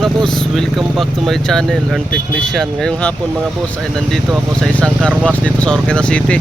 mga boss, welcome back to my channel, Learn Technician. Ngayong hapon mga boss ay nandito ako sa isang car wash dito sa Orqueta City.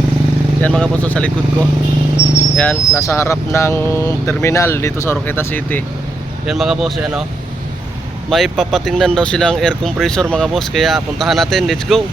Yan mga boss oh, sa likod ko. Yan, nasa harap ng terminal dito sa Orqueta City. Yan mga boss, yan oh. May papatingnan daw silang air compressor mga boss, kaya puntahan natin, let's go!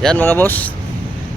Yan mga boss,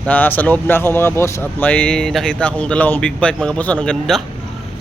nasa loob na ako mga boss at may nakita akong dalawang big bike mga boss, ang ganda.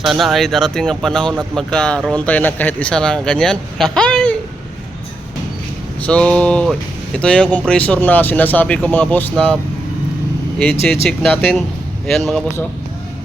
Sana ay darating ang panahon at magkaroon tayo ng kahit isa na ganyan. Hahay! So, ito yung compressor na sinasabi ko mga boss na i-check natin. Ayan mga boss oh.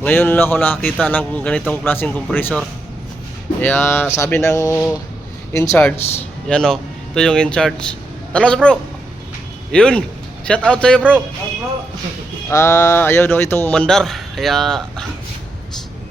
Ngayon lang ako nakakita ng ganitong klaseng compressor. Kaya sabi ng in charge, yan oh. Ito yung in charge. Tanaw sa bro. Yun. Shout out sa'yo bro. Ah, ayaw daw itong mandar. Kaya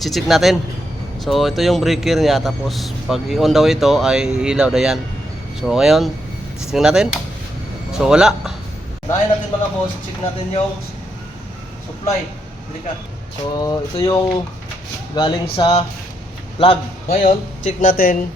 chichik natin. So ito yung breaker niya tapos pag i-on daw ito ay ilaw na yan. So ngayon, testing natin. So wala. Dahil natin mga boss, check natin yung supply. Bili ka. So ito yung galing sa plug. Ngayon, check natin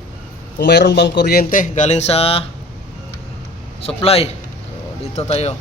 kung mayroon bang kuryente galing sa supply. So dito tayo.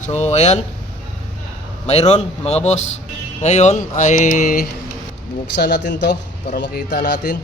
So ayan. Mayroon mga boss. Ngayon ay buksan natin to para makita natin.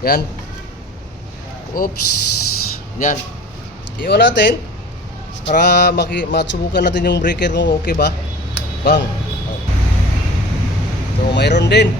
Yan. Oops. Yan. Iwan natin para maki matsubukan natin yung breaker kung okay ba. Bang. So mayroon din.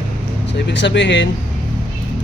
So ibig sabihin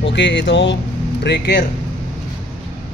okay itong breaker.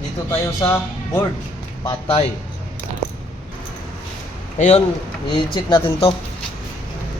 Dito tayo sa board. Patay. Ngayon, i-check natin to.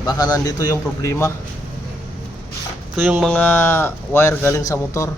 Baka nandito yung problema. Ito yung mga wire galing sa motor.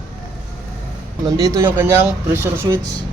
Nandito yung kanyang pressure switch.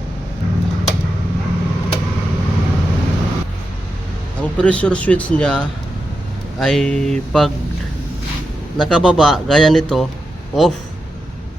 Ang pressure switch niya ay pag nakababa gaya nito off.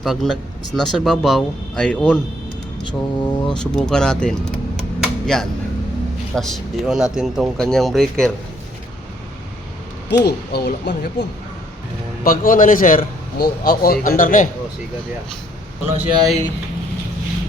Pag nasa babaw ay on. So subukan natin. Yan. Tapos i-on natin tong kanyang breaker. Pung oh wala man yapon pag on na ni sir mo oh, oh, andar na eh. Oh, siga dia. ano siya ay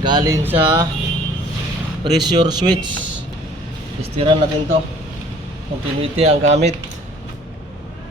galing sa pressure switch. Istiran natin to. Continuity ang gamit.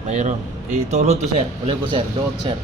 Mayroon. Itulod to sir. Ulit po sir. Doot sir.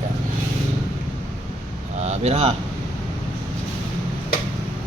Yan. ah biraha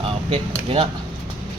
ah okay. Bina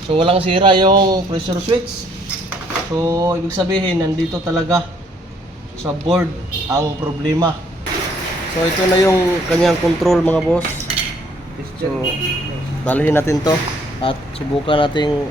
so walang sira yung pressure switch. So ibig sabihin nandito talaga sa board ang problema So ito na yung kanyang control mga boss. So dalhin natin to at subukan nating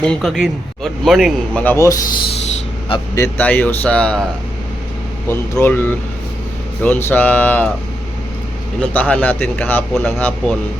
bungkagin. Good morning mga boss. Update tayo sa control doon sa inuntahan natin kahapon ng hapon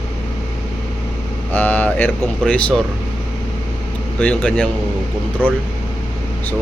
ah, air compressor. Ito yung kanyang control. So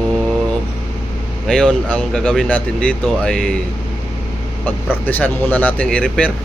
ngayon ang gagawin natin dito ay pagpraktisan muna nating i-repair.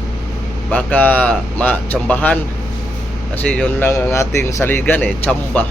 Baka matsambahan. Kasi yun lang ang ating saligan eh tsamba.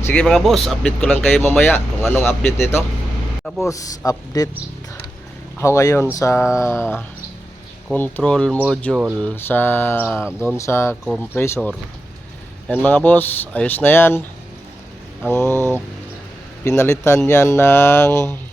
Sige mga boss update ko lang kayo mamaya kung anong update nito. Mga boss update ako ngayon sa control module sa doon sa compressor. Yan mga boss ayos na yan. Ang pinalitan yan ng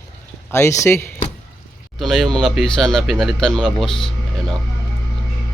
IC ito na yung mga pisa na pinalitan mga boss. Ayan o.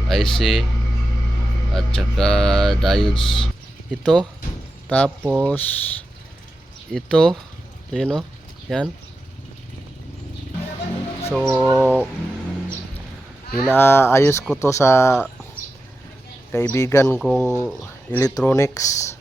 IC at saka diodes. Ito. Tapos ito. Ito yun o. Yan. So inaayos ko to sa kaibigan kong electronics.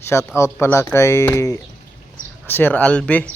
Shout out pala kay Sir Albe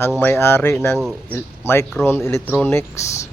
ang may-ari ng Micron Electronics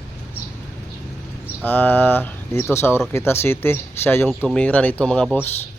ah dito sa Orquita City. Siya yung tumira nito mga boss.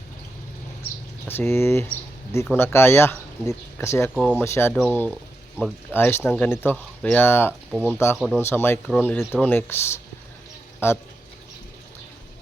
Kasi di ko na kaya. Hindi kasi ako masyadong mag-ayos ng ganito. Kaya pumunta ako doon sa Micron Electronics at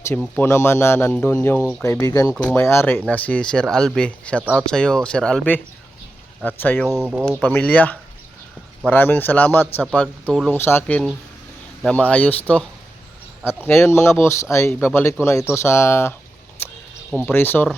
Chimpo naman na nandun yung kaibigan kong may-ari na si Sir Albe. Shout out sa iyo, Sir Albe. At sa yung buong pamilya. Maraming salamat sa pagtulong sa akin na maayos to. At ngayon mga boss ay ibabalik ko na ito sa compressor.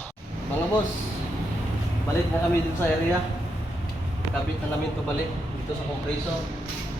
Mga boss, balik na kami dito sa area. Kabit na namin to balik dito sa compressor.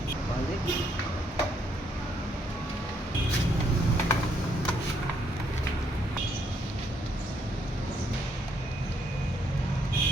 Balik.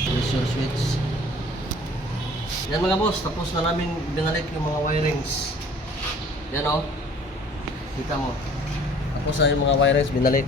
Pressure switch. Yan mga boss, tapos na namin binalik yung mga wirings. Yan o. Kita mo. Tapos na yung mga wirings binalik.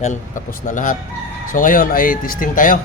Yan, tapos na lahat. So ngayon ay testing tayo.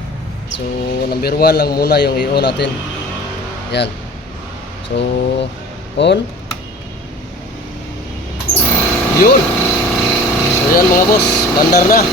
So number one lang muna yung i-on natin. Yan. So, on. Yun. So yan mga boss, bandar na.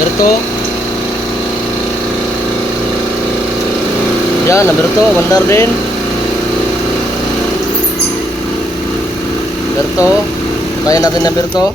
Berto. Yan, number 2, bandar din. Number 2. Tayo natin number 2.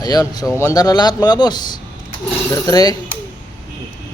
Ayun, so mandar na lahat mga boss. Number 3.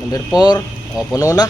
Number 4. O, puno na.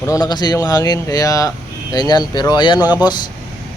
Puno na kasi yung hangin, kaya ganyan. Pero ayan mga boss,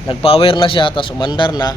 nag-power na siya, tapos umandar na.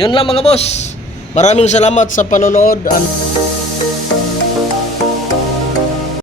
Yun lang mga boss. Maraming salamat sa panonood. An-